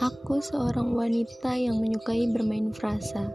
Aku seorang wanita yang menyukai bermain frasa,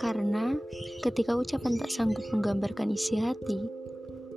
karena ketika ucapan tak sanggup menggambarkan isi hati,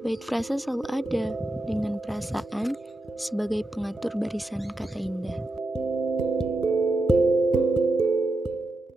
bait frasa selalu ada dengan perasaan sebagai pengatur barisan kata indah.